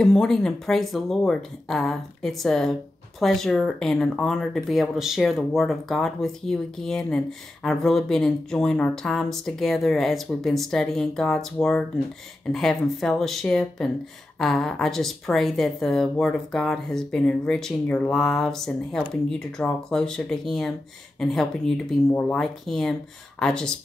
Good morning and praise the Lord. Uh, it's a pleasure and an honor to be able to share the Word of God with you again. And I've really been enjoying our times together as we've been studying God's Word and, and having fellowship. And uh, I just pray that the Word of God has been enriching your lives and helping you to draw closer to Him and helping you to be more like Him. I just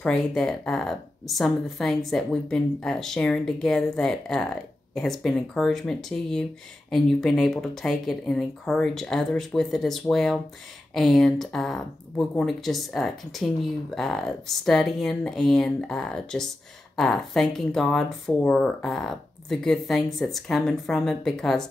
pray that uh, some of the things that we've been uh, sharing together that uh, has been encouragement to you and you've been able to take it and encourage others with it as well. And uh, we're going to just uh, continue uh, studying and uh, just uh, thanking god for uh, the good things that's coming from it because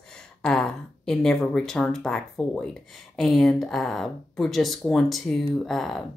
it never returns back void. And we're just going to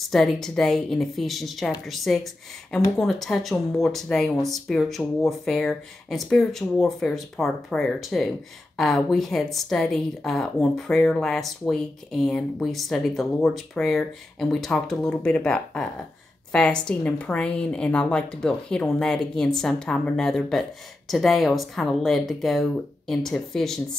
study today in Ephesians chapter 6. And we're going to touch on more today on spiritual warfare. And spiritual warfare is a part of prayer too. Uh, we had studied uh, on prayer last week and we studied the Lord's Prayer and we talked a little bit about uh, fasting and praying. And I'd like to build hit on that again sometime or another. But today I was kind of led to go into Ephesians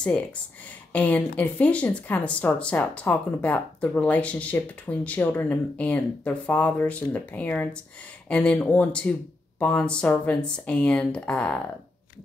6. And Ephesians kind of starts out talking about the relationship between children and, and their fathers and their parents, and then on to bond servants and uh,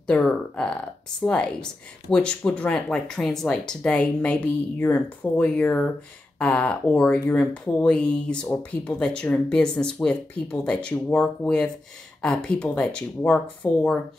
their uh, slaves, which would like translate today maybe your employer uh, or your employees or people that you're in business with, people that you work with, uh, people that you work for.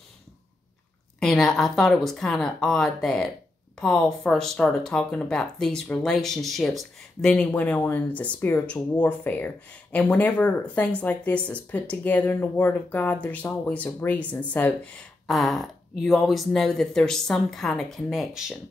And I, I thought it was kind of odd that Paul first started talking about these relationships, then he went on into spiritual warfare. And whenever things like this is put together in the Word of God, there's always a reason. So uh, you always know that there's some kind of connection.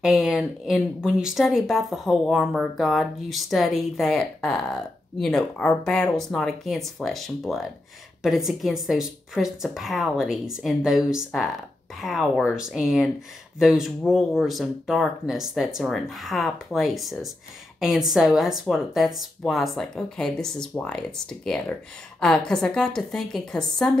And in when you study about the whole armor of God, you study that uh, you know our battle's not against flesh and blood, but it's against those principalities and those uh, powers and those rulers of darkness that are in high places. And so that's what that's why I was like, okay, this is why it's together. Because uh, I got to thinking, because some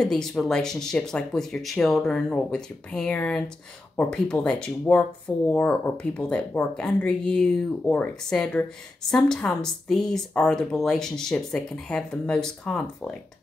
of these relationships, like with your children or with your parents or people that you work for or people that work under you or etc., sometimes these are the relationships that can have the most conflict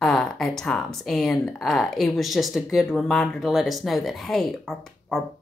uh, at times. And uh, it was just a good reminder to let us know that, hey, our, our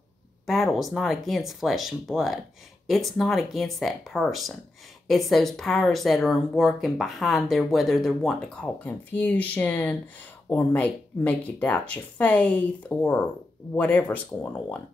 battle is not against flesh and blood. It's not against that person. It's those powers that are working behind there, whether they're wanting to call confusion or make make you doubt your faith or whatever's going on.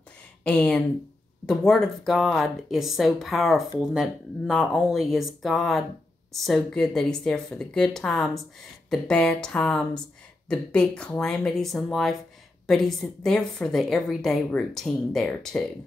And the word of God is so powerful that not only is God so good that he's there for the good times, the bad times, the big calamities in life, but he's there for the everyday routine there too.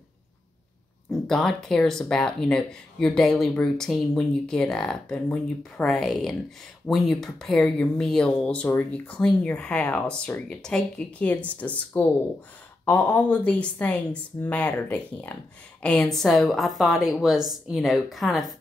God cares about, you know, your daily routine when you get up and when you pray and when you prepare your meals or you clean your house or you take your kids to school. All of these things matter to him. And so I thought it was, you know, kind of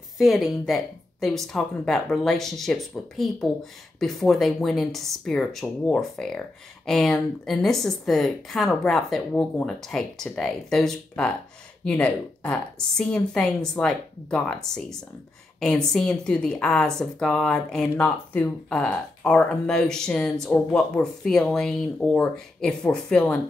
fitting that they was talking about relationships with people before they went into spiritual warfare. And and this is the kind of route that we're going to take today. Those uh, you know uh, seeing things like god sees them and seeing through the eyes of god and not through uh, our emotions or what we're feeling or if we're feeling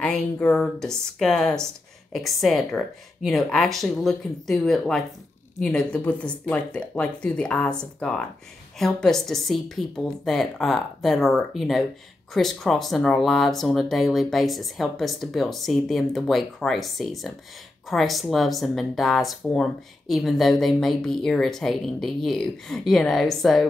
anger disgust etc you know actually looking through it like you know, the, with this, like the, like through the eyes of God. Help us to see people that uh, that are, you know, crisscrossing our lives on a daily basis. Help us to be able to see them the way Christ sees them. Christ loves them and dies for them, even though they may be irritating to you, you know. So,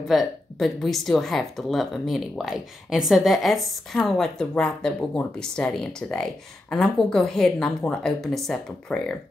but but we still have to love them anyway. And so that that's kind of like the route that we're going to be studying today. And I'm going to go ahead and I'm going to open this up in prayer.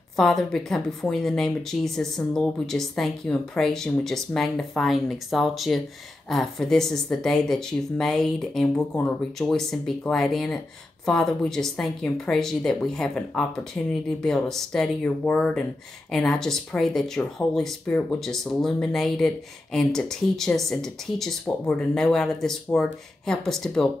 Father, we come before you in the name of Jesus, and Lord, we just thank you and praise you, and we just magnify and exalt you Uh, for this is the day that you've made, and we're going to rejoice and be glad in it. Father, we just thank you and praise you that we have an opportunity to be able to study your word. And, and I just pray that your Holy Spirit would just illuminate it and to teach us and to teach us what we're to know out of this word. Help us to build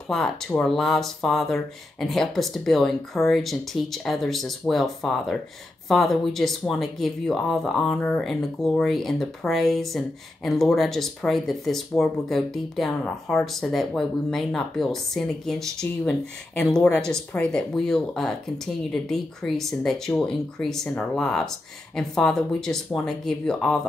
plot to our lives, Father, and help us to build encourage and teach others as well, Father. Father, we just want to give you all the honor and the glory and the praise. And, and Lord, I just pray that this word will go deep down in our hearts so that way we may not be able to sin against you. And, and Lord, I just pray that we'll uh, continue to decrease and that you'll increase in our lives. And Father, we just want to give you all the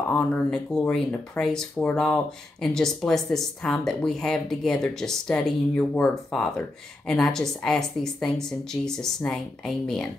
honor and the glory and the praise for it all. And just bless this time that we have together just studying your word, Father. And I just ask these things in Jesus' name. Amen.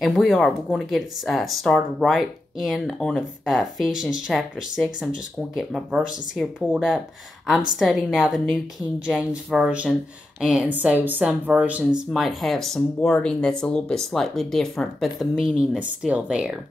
And we are, we're going to get uh, started right in on uh, Ephesians chapter 6. I'm just going to get my verses here pulled up. I'm studying now the New King James Version, and so some versions might have some wording that's a little bit slightly different, but the meaning is still there.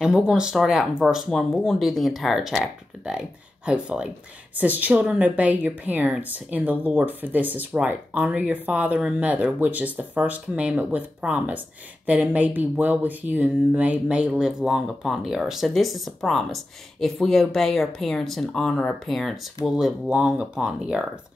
And we're going to start out in verse 1. We're going to do the entire chapter today hopefully. It says, Children, obey your parents in the Lord, for this is right. Honor your father and mother, which is the first commandment with promise, that it may be well with you and may, may live long upon the earth. So this is a promise. If we obey our parents and honor our parents, we'll live long upon the earth.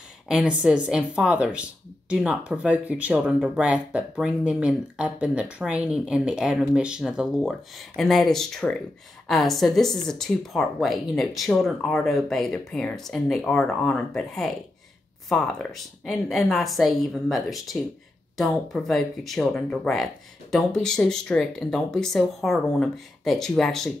And it says, And fathers, do not provoke your children to wrath, but bring them in up in the training and the admonition of the Lord. And that is true. Uh, so this is a two-part way. You know, children are to obey their parents and they are to honor. But hey, fathers, and, and I say even mothers too, don't provoke your children to wrath. Don't be so strict and don't be so hard on them that you actually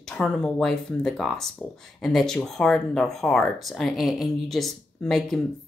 turn them away from the gospel and that you harden their hearts and, and you just make them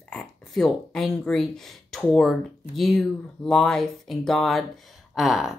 feel angry toward you, life, and God. Uh,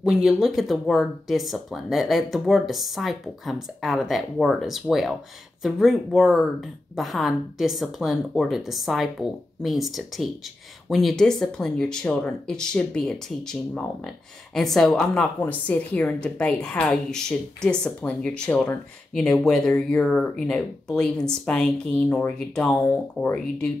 when you look at the word discipline, that, that, the word disciple comes out of that word as well. The root word behind discipline or to disciple means to teach. When you discipline your children, it should be a teaching moment. And so I'm not going to sit here and debate how you should discipline your children, you know, whether you're, you know, believe in spanking or you don't, or you do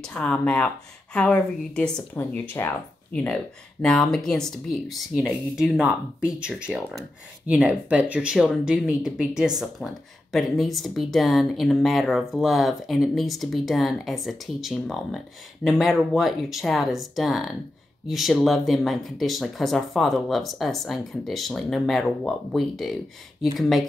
timeout, however you discipline your child you know now i'm against abuse you know you do not beat your children you know but your children do need to be disciplined but it needs to be done in a matter of love and it needs to be done as a teaching moment. No matter what your child has done you should love them unconditionally because our father loves us unconditionally no matter what we do. You can make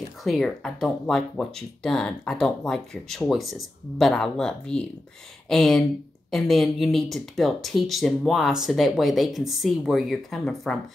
it clear i don't like what you've done i don't like your choices but i love you. And and then you need to build teach them why so that way they can see where you're coming from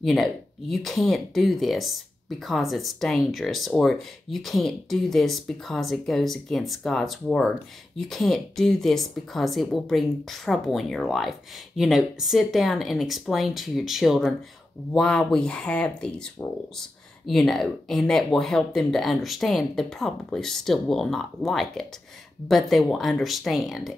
you know you can't do this because it's dangerous or you can't do this because it goes against God's word. You can't do this because it will bring trouble in your life. You know, sit down and explain to your children why we have these rules, you know, and that will help them to understand. They probably still will not like it, but they will understand.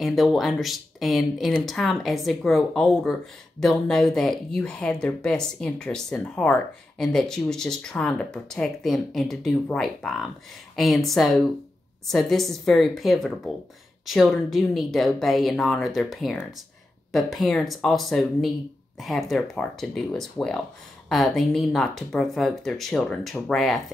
And they will understand and, in time as they grow older they'll know that you had their best interests in heart and that you was just trying to protect them and to do right by them and so so this is very pivotal. Children do need to obey and honor their parents but parents also need have their part to do as well. Uh, they need not to provoke their children to wrath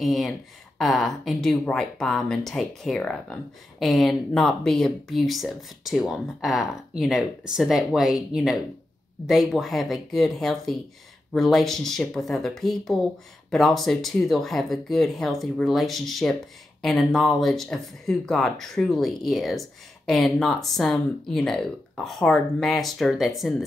and uh, and do right by them and take care of them and not be abusive to them, uh, you know, so that way, you know, they will have a good, healthy relationship with other people, but also, too, they'll have a good, healthy relationship and a knowledge of who God truly is and not some, you know, a hard master that's in the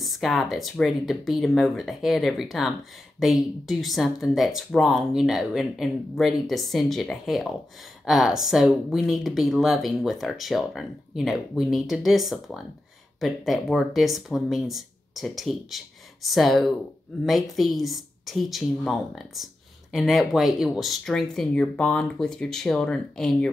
sky that's ready to beat them over the head every time they do something that's wrong, you know, and, and ready to send you to hell. Uh, so we need to be loving with our children. You know, we need to discipline, but that word discipline means to teach. So make these teaching moments. And that way it will strengthen your bond with your children and your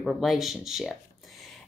relationship.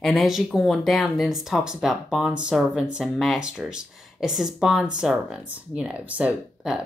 And as you go on down, then it talks about bond servants and masters. It says bond servants, you know, so uh,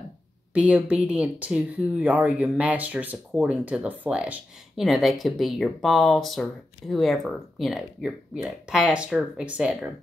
be obedient to who are your masters according to the flesh. You know, they could be your boss or whoever, you know, your you know, pastor, etc.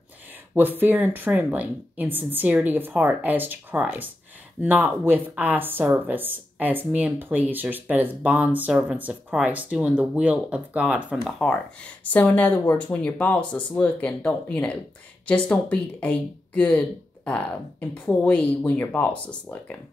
With fear and trembling, in sincerity of heart as to Christ, not with eye service as men pleasers, but as bond servants of Christ, doing the will of God from the heart. So, in other words, when your boss is looking, don't, you know, just don't be a good uh, employee when your boss is looking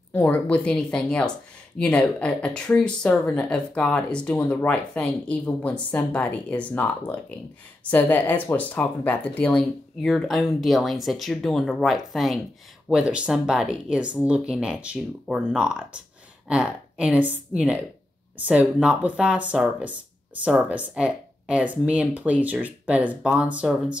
or with anything else. You know, a, a, true servant of God is doing the right thing even when somebody is not looking. So that that's what it's talking about, the dealing, your own dealings, that you're doing the right thing, whether somebody is looking at you or not. Uh, and it's, you know, so not with thy service, service at, as men pleasers, but as bond servants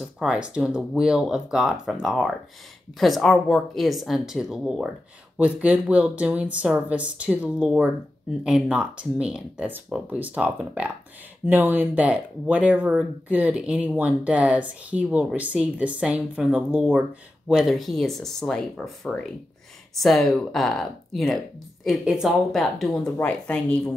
of Christ, doing the will of God from the heart. Because our work is unto the Lord with goodwill doing service to the Lord and not to men. That's what we was talking about. Knowing that whatever good anyone does, he will receive the same from the Lord, whether he is a slave or free. So, uh, you know, it, it's all about doing the right thing even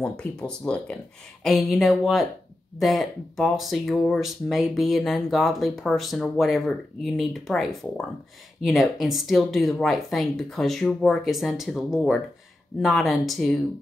when people's looking. And you know what? that boss of yours may be an ungodly person or whatever, you need to pray for them, you know, and still do the right thing because your work is unto the Lord, not unto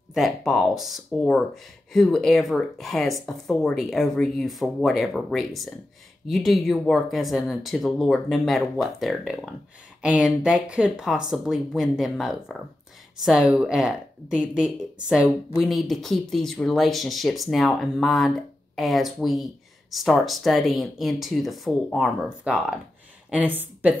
that boss or whoever has authority over you for whatever reason. You do your work as unto the Lord no matter what they're doing. And that could possibly win them over. So uh, the the so we need to keep these relationships now in mind as we start studying into the full armor of God. And it's but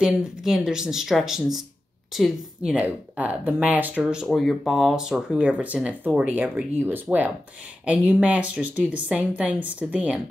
then again, there's instructions to you know uh, the masters or your boss or whoever's in authority over you as well. And you masters do the same things to them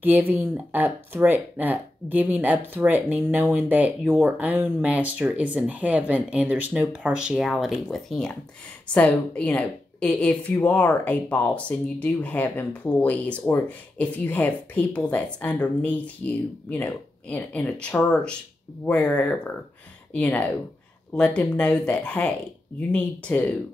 giving up threat uh, giving up threatening knowing that your own master is in heaven and there's no partiality with him. So you know if you are a boss and you do have employees or if you have people that's underneath you you know in, in a church wherever you know let them know that hey you need to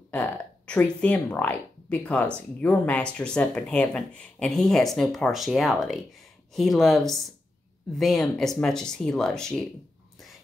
uh, treat them right because your master's up in heaven and he has no partiality. He loves them as much as he loves you.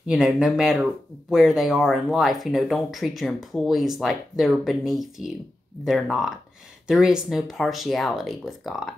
You know, no matter where they are in life, you know, don't treat your employees like they're beneath you. They're not. There is no partiality with God.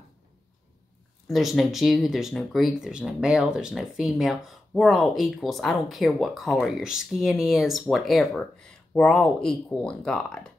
There's no Jew, there's no Greek, there's no male, there's no female. We're all equals. I don't care what color your skin is, whatever. We're all equal in God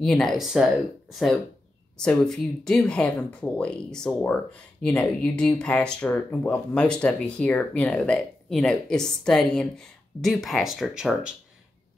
you know so so so if you do have employees or you know you do pastor well most of you here you know that you know is studying do pastor church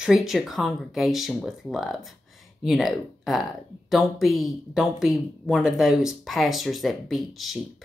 treat your congregation with love. You know uh, don't be don't be one of those pastors that beat sheep.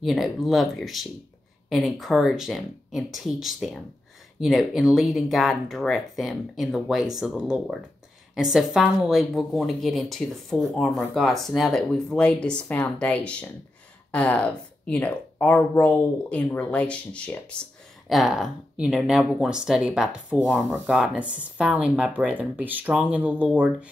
You know love your sheep and encourage them and teach them you know and lead and guide and direct them in the ways of the lord and so finally, we're going to get into the full armor of God. So now that we've laid this foundation of, you know, our role in relationships, uh, you know, now we're going to study about the full armor of God. And it says, finally, my brethren, be strong in the Lord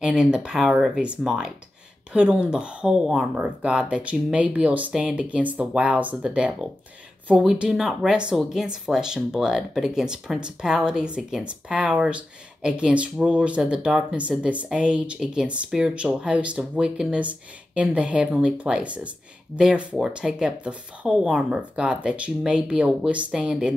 and in the power of his might. Put on the whole armor of God that you may be able to stand against the wiles of the devil. For we do not wrestle against flesh and blood, but against principalities, against powers, against rulers of the darkness of this age, against spiritual hosts of wickedness in the heavenly places. Therefore, take up the whole armor of God that you may be able to withstand in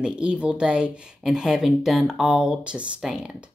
the evil day, and having done all to stand.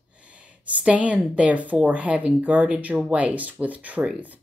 Stand therefore, having girded your waist with truth,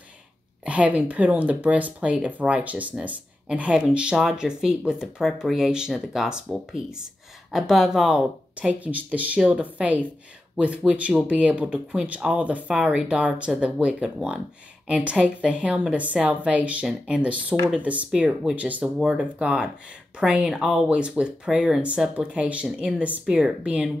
having put on the breastplate of righteousness, and having shod your feet with the preparation of the gospel of peace. Above all, taking the shield of faith with which you will be able to quench all the fiery darts of the wicked one, and take the helmet of salvation and the sword of the Spirit, which is the Word of God, praying always with prayer and supplication in the Spirit, being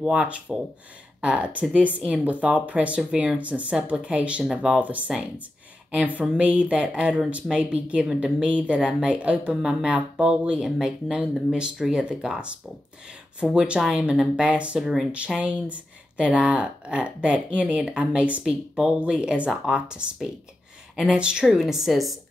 watchful uh, to this end with all perseverance and supplication of all the saints. And for me, that utterance may be given to me that I may open my mouth boldly and make known the mystery of the gospel, for which I am an ambassador in chains that I uh, that in it I may speak boldly as I ought to speak. And that's true. And it says,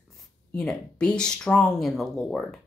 you know, be strong in the Lord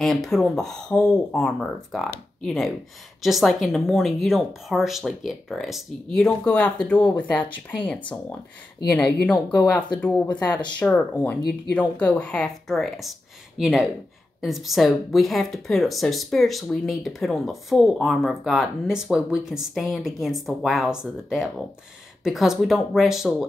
and put on the whole armor of God. You know, just like in the morning, you don't partially get dressed. You don't go out the door without your pants on. You know, you don't go out the door without a shirt on. You you don't go half dressed. You know, and so we have to put so spiritually we need to put on the full armor of God, and this way we can stand against the wiles of the devil. Because we don't wrestle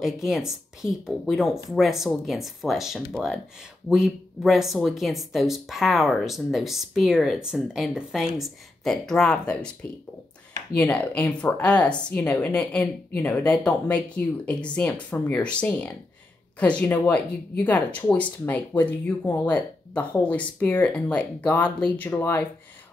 against people. We don't wrestle against flesh and blood. We wrestle against those powers and those spirits and, and the things that drive those people you know and for us you know and and you know that don't make you exempt from your sin because you know what you you got a choice to make whether you're going to let the Holy Spirit and let God lead your life,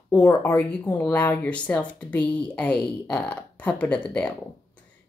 or are you going to allow yourself to be a uh, puppet of the devil?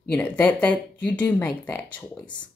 You know that that you do make that choice,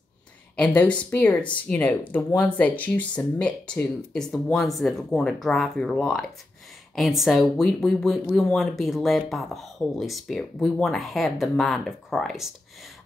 and those spirits, you know, the ones that you submit to is the ones that are going to drive your life. And so we we we, we want to be led by the Holy Spirit. We want to have the mind of Christ.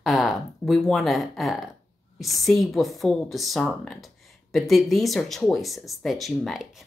Uh, we want to uh, see with full discernment. But th- these are choices that you make.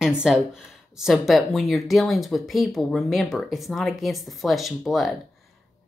And so, so, but when you're dealing with people, remember it's not against the flesh and blood.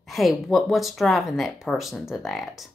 Hey, what what's driving that person to that?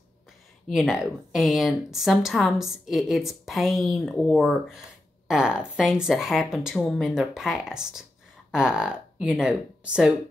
You know, and sometimes it, it's pain or uh, things that happened to them in their past. Uh, you know, so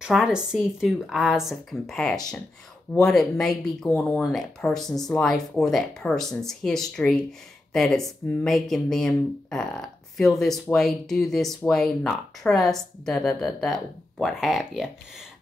try to see through eyes of compassion what it may be going on in that person's life or that person's history that is making them uh, feel this way, do this way, not trust, da da da da, what have you.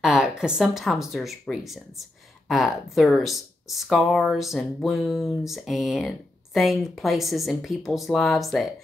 Because uh, sometimes there's reasons. Uh, there's scars and wounds and things, places in people's lives that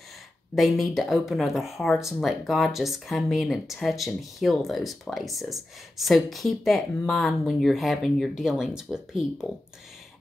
they need to open their hearts and let God just come in and touch and heal those places. So keep that in mind when you're having your dealings with people.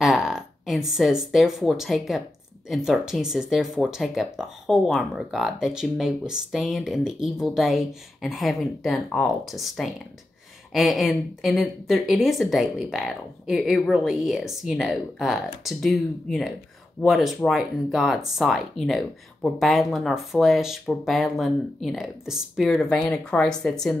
Uh, and says, therefore, take up, and 13 says, therefore, take up the whole armor of God that you may withstand in the evil day and having done all to stand. And, and, and it, there, it is a daily battle. It, it really is, you know, uh, to do, you know, what is right in God's sight. You know, we're battling our flesh, we're battling, you know, the spirit of Antichrist that's in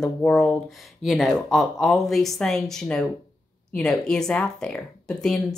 the world, you know, all, all these things, you know, you know, is out there. But then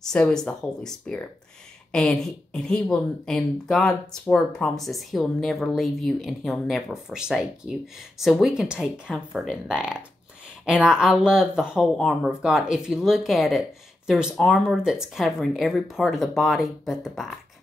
so is the Holy Spirit. And he and he will and God's word promises he'll never leave you and he'll never forsake you. So we can take comfort in that. And I, I love the whole armor of God. If you look at it, there's armor that's covering every part of the body but the back.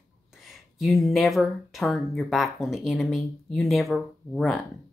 You never turn your back on the enemy. You never run.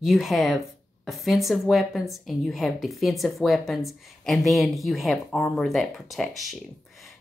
You have offensive weapons and you have defensive weapons, and then you have armor that protects you.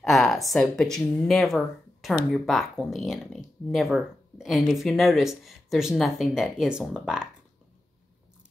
Uh, so, but you never turn your back on the enemy. Never. And if you notice, there's nothing that is on the back.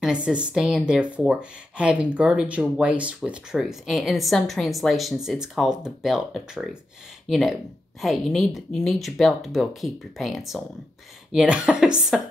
And it says, Stand therefore, having girded your waist with truth. And, in some translations, it's called the belt of truth. You know, hey, you need you need your belt to be able to keep your pants on. You know, so,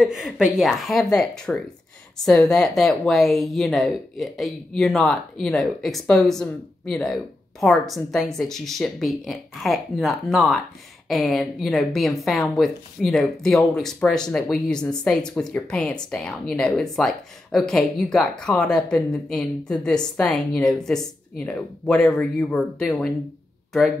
but yeah, have that truth. So that that way, you know, you're not, you know, exposing, you know, parts and things that you shouldn't be eh, not not and you know being found with you know the old expression that we use in the states with your pants down you know it's like okay you got caught up in into this thing you know this you know whatever you were doing drug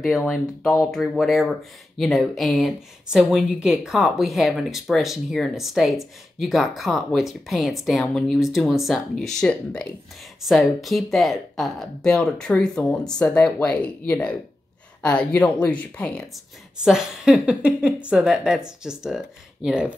dealing adultery whatever you know and so when you get caught we have an expression here in the states you got caught with your pants down when you was doing something you shouldn't be. So keep that uh, belt of truth on so that way you know uh, you don't lose your pants. So, so that that's just a you know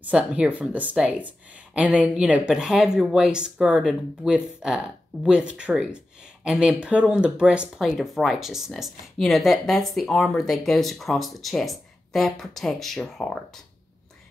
something here from the states, and then you know, but have your waist girded with uh, with truth, and then put on the breastplate of righteousness. You know that that's the armor that goes across the chest that protects your heart.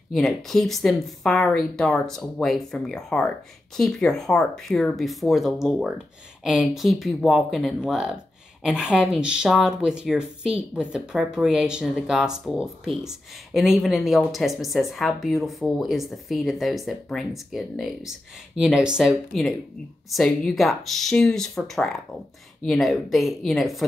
You know, keeps them fiery darts away from your heart. Keep your heart pure before the Lord and keep you walking in love and having shod with your feet with the preparation of the gospel of peace. And even in the Old Testament says, How beautiful is the feet of those that brings good news. You know, so you know, so you got shoes for travel, you know, they you know, for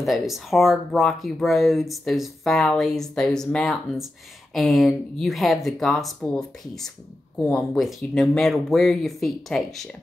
those hard rocky roads, those valleys, those mountains, and you have the gospel of peace going with you, no matter where your feet takes you.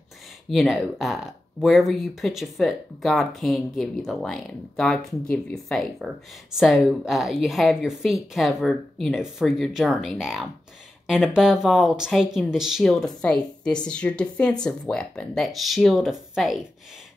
You know, uh wherever you put your foot, God can give you the land. God can give you favor. So uh, you have your feet covered, you know, for your journey now. And above all, taking the shield of faith. This is your defensive weapon, that shield of faith.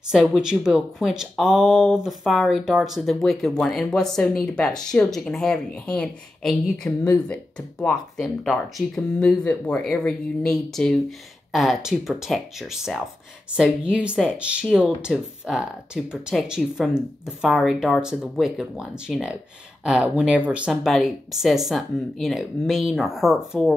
So which you will quench all the fiery darts of the wicked one. And what's so neat about a shield, you can have in your hand and you can move it to block them darts. You can move it wherever you need to uh, to protect yourself. So use that shield to uh, to protect you from the fiery darts of the wicked ones. You know, uh, whenever somebody says something, you know, mean or hurtful or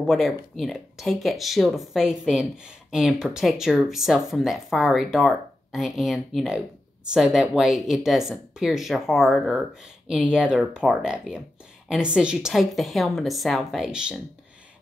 whatever, you know, take that shield of faith in and protect yourself from that fiery dart, and, and you know, so that way it doesn't pierce your heart or any other part of you. And it says you take the helmet of salvation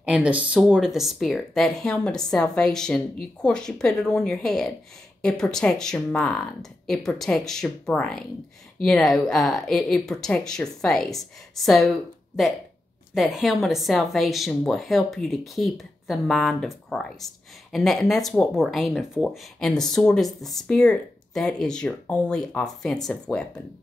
and the sword of the Spirit. That helmet of salvation, you, of course, you put it on your head. It protects your mind. It protects your brain. You know, uh, it, it protects your face. So that that helmet of salvation will help you to keep the mind of Christ. And that and that's what we're aiming for. And the sword is the spirit, that is your only offensive weapon.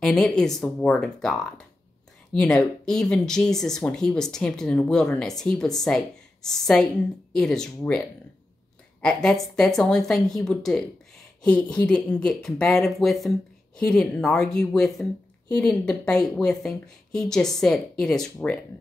And it is the word of God. You know, even Jesus, when he was tempted in the wilderness, he would say, Satan, it is written. That's that's the only thing he would do. He he didn't get combative with him. He didn't argue with him. He didn't debate with him. He just said, It is written.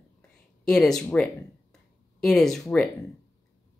It is written. It is written.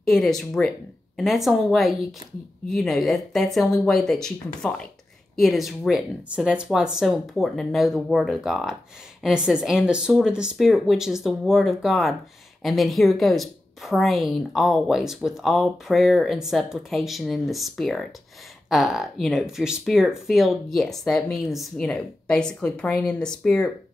It is written. And that's the only way you you know that that's the only way that you can fight it is written. So that's why it's so important to know the Word of God. And it says, and the sword of the Spirit, which is the Word of God. And then here it goes, praying always with all prayer and supplication in the Spirit. Uh, you know, if you're spirit filled, yes, that means, you know, basically praying in the Spirit,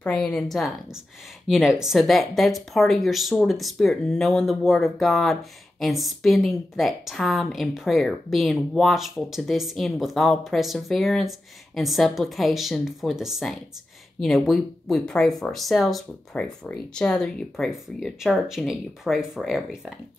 praying in tongues. You know, so that that's part of your sword of the Spirit, knowing the Word of God and spending that time in prayer, being watchful to this end with all perseverance and supplication for the saints. You know, we, we pray for ourselves, we pray for each other, you pray for your church, you know, you pray for everything.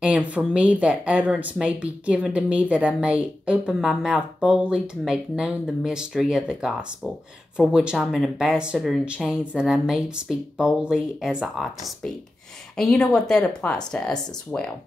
And for me, that utterance may be given to me that I may open my mouth boldly to make known the mystery of the gospel, for which I'm an ambassador in chains, that I may speak boldly as I ought to speak. And you know what? That applies to us as well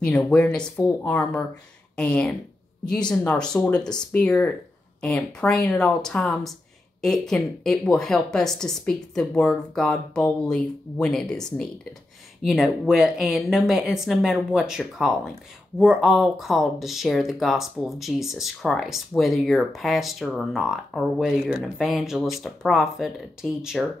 you know, wearing this full armor and using our sword of the spirit and praying at all times, it can it will help us to speak the word of God boldly when it is needed. You know, well, and no matter it's no matter what you're calling. We're all called to share the gospel of Jesus Christ, whether you're a pastor or not, or whether you're an evangelist, a prophet, a teacher,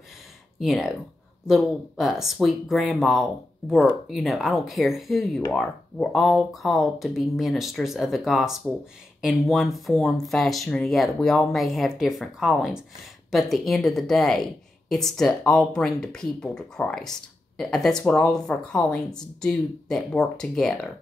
you know, little uh, sweet grandma we're, you know, I don't care who you are, we're all called to be ministers of the gospel in one form, fashion, or the other. We all may have different callings, but the end of the day, it's to all bring the people to Christ. Uh, that's what all of our callings do that work together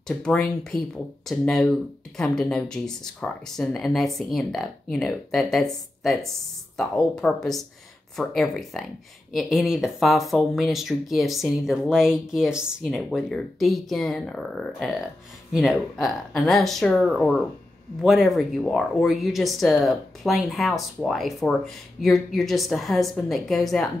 to bring people to know to come to know Jesus Christ and and that's the end of you know that that's that's the whole purpose for everything. Any of the fivefold ministry gifts, any of the lay gifts, you know, whether you're a deacon or, uh, you know, uh, an usher or whatever you are, or you're just a plain housewife, or you're you're just a husband that goes out and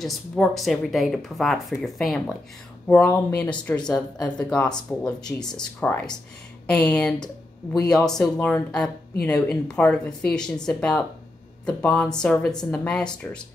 just works every day to provide for your family. We're all ministers of, of the gospel of Jesus Christ. And we also learned up, you know, in part of Ephesians about the bond servants and the masters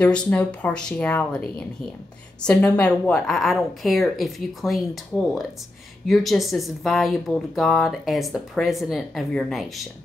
there's no partiality in him. So no matter what, I, I don't care if you clean toilets. You're just as valuable to God as the president of your nation.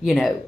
You know,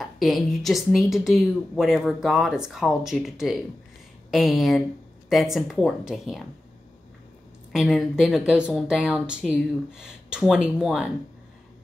and you just need to do whatever God has called you to do. And that's important to him. And then, then it goes on down to 21.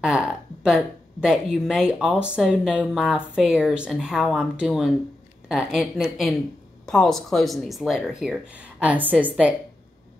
Uh, but that you may also know my affairs and how I'm doing. Uh, and, and Paul's closing his letter here uh, says that,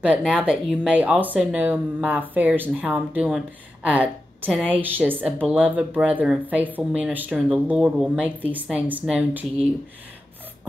but now that you may also know my affairs and how I'm doing. Uh, Tychicus, a beloved brother and faithful minister in the Lord will make these things known to you,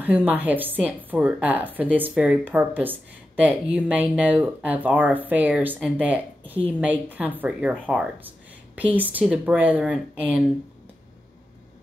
whom I have sent for uh, for this very purpose, that you may know of our affairs and that he may comfort your hearts. Peace to the brethren and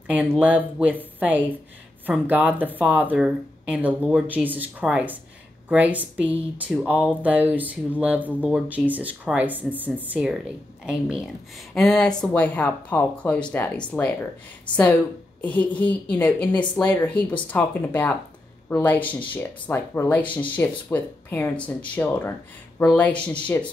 and love with faith from God the Father and the Lord Jesus Christ. Grace be to all those who love the Lord Jesus Christ in sincerity. Amen. And that's the way how Paul closed out his letter. So he, he you know, in this letter, he was talking about relationships, like relationships with parents and children, relationships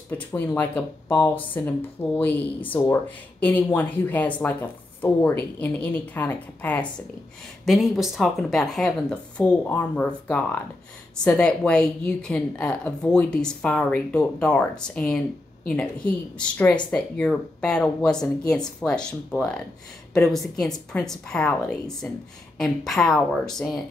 between like a boss and employees, or anyone who has like authority in any kind of capacity. Then he was talking about having the full armor of God, so that way you can uh, avoid these fiery darts and you know, he stressed that your battle wasn't against flesh and blood, but it was against principalities and, and powers and,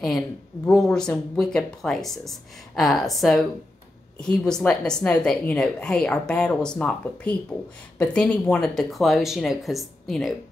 and rulers in wicked places. Uh, so he was letting us know that, you know, hey, our battle is not with people. But then he wanted to close, you know, because, you know,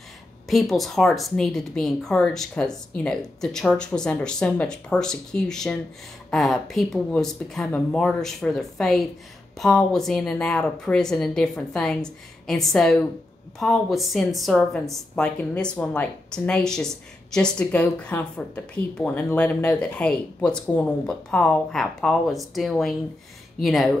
people's hearts needed to be encouraged because you know the church was under so much persecution. Uh, people was becoming martyrs for their faith. Paul was in and out of prison and different things. And so Paul would send servants, like in this one, like Tychicus, just to go comfort the people and, and let them know that, hey, what's going on with Paul, how Paul is doing, you know,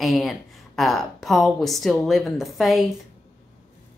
and uh, Paul was still living the faith,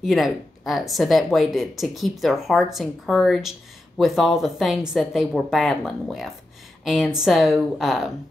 you know, uh, so that way to, to keep their hearts encouraged with all the things that they were battling with. And so, um,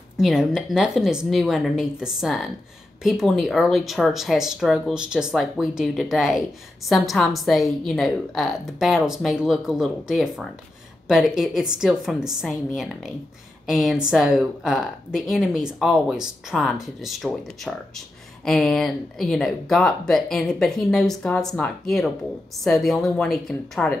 you know, nothing is new underneath the sun. People in the early church had struggles just like we do today. Sometimes they, you know, uh, the battles may look a little different, but it, it's still from the same enemy. And so uh, the enemy's always trying to destroy the church and you know god but and but he knows god's not gettable so the only one he can try to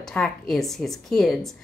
attack is his kids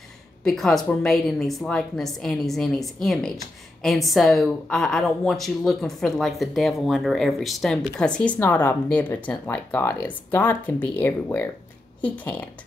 because we're made in his likeness and he's in his image and so I, I, don't want you looking for like the devil under every stone because he's not omnipotent like God is. God can be everywhere. He can't.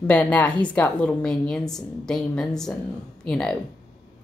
But now he's got little minions and demons and, you know,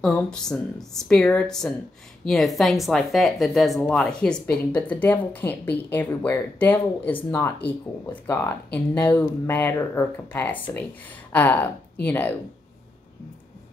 umps and spirits and, you know, things like that that does a lot of his bidding. But the devil can't be everywhere. Devil is not equal with God in no matter or capacity. Uh, you know,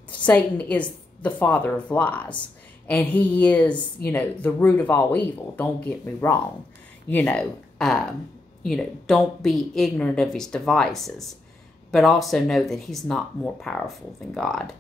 Satan is the father of lies. And he is, you know, the root of all evil. Don't get me wrong. You know, um, you know, don't be ignorant of his devices, but also know that he's not more powerful than God.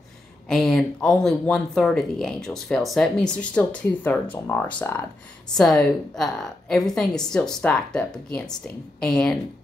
And only one third of the angels fell. So that means there's still two thirds on our side. So uh, everything is still stacked up against him. And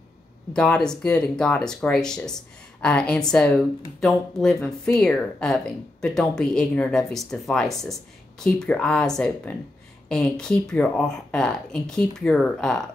God is good and God is gracious. Uh, and so don't live in fear of him, but don't be ignorant of his devices. Keep your eyes open and keep your uh, and keep your uh,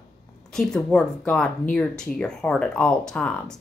keep the word of God near to your heart at all times,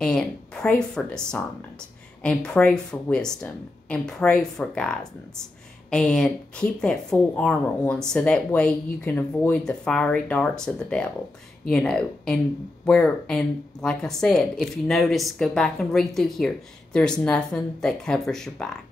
and pray for discernment and pray for wisdom and pray for guidance and keep that full armor on so that way you can avoid the fiery darts of the devil you know and where and like i said if you notice go back and read through here there's nothing that covers your back.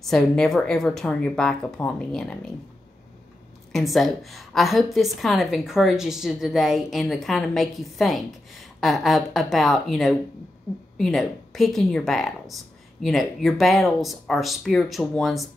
So never ever turn your back upon the enemy. And so i hope this kind of encourages you today and to kind of make you think uh, about you know you know picking your battles. You know your battles are spiritual ones.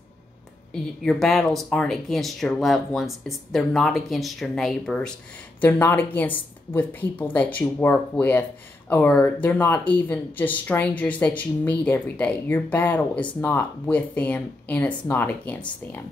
Your battles aren't against your loved ones. It's, they're not against your neighbors. They're not against with people that you work with. Or they're not even just strangers that you meet every day. Your battle is not with them and it's not against them.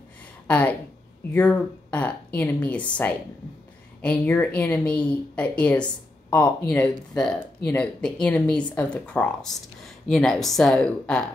Uh, your uh, enemy is satan. And your enemy uh, is all you know the you know the enemies of the cross you know so uh,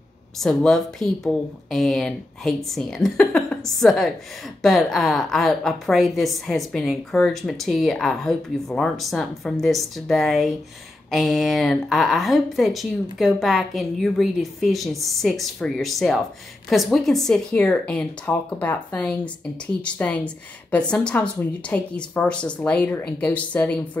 so love people and hate sin. so, but uh, I, I pray this has been encouragement to you. I hope you've learned something from this today. And I, I hope that you go back and you read Ephesians 6 for yourself. Because we can sit here and talk about things and teach things, but sometimes when you take these verses later and go study them for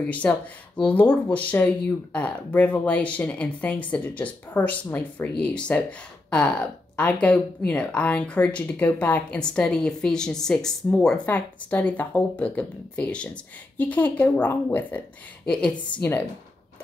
yourself, the Lord will show you uh, revelation and things that are just personally for you. So, uh, I go, you know, I encourage you to go back and study Ephesians 6 more. In fact, study the whole book of Ephesians. You can't go wrong with it. It's, you know,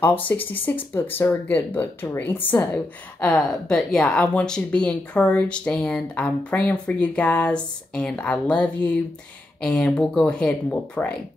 all 66 books are a good book to read. So, uh, but yeah, I want you to be encouraged and I'm praying for you guys and I love you. And we'll go ahead and we'll pray.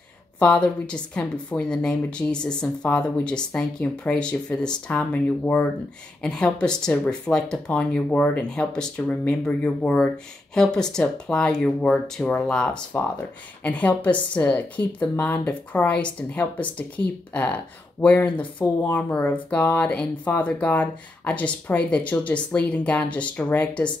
Father, we just come before you in the name of Jesus. And Father, we just thank you and praise you for this time and your word and, and help us to reflect upon your word and help us to remember your word. Help us to apply your word to our lives, Father. And help us to keep the mind of Christ and help us to keep uh, wearing the full armor of God. And Father God, I just pray that you'll just lead and guide and just direct us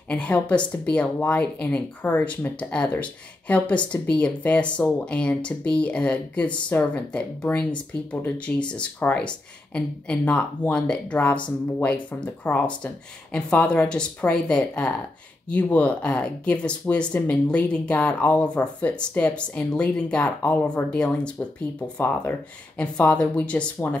and help us to be a light and encouragement to others. Help us to be a vessel and to be a good servant that brings people to Jesus Christ and, and not one that drives them away from the cross. And, and Father, I just pray that uh, you will uh, give us wisdom and lead and guide all of our footsteps and lead and guide all of our dealings with people, Father. And Father, we just want to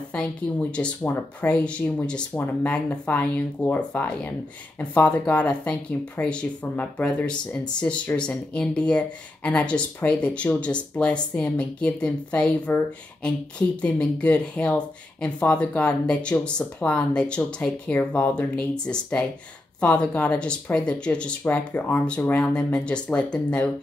thank you and we just want to praise you and we just want to magnify you and glorify you. And, and Father God, I thank you and praise you for my brothers and sisters in India. And I just pray that you'll just bless them and give them favor and keep them in good health. And Father God, and that you'll supply and that you'll take care of all their needs this day. Father God, I just pray that you'll just wrap your arms around them and just let them know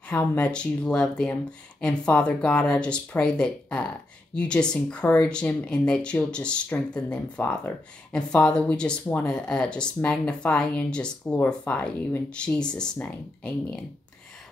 how much you love them. And Father God, I just pray that uh, you just encourage them and that you'll just strengthen them, Father. And Father, we just want to uh, just magnify you and just glorify you in Jesus' name. Amen.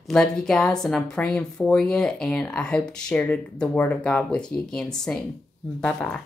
Love you guys, and I'm praying for you, and I hope to share the word of God with you again soon. Bye bye.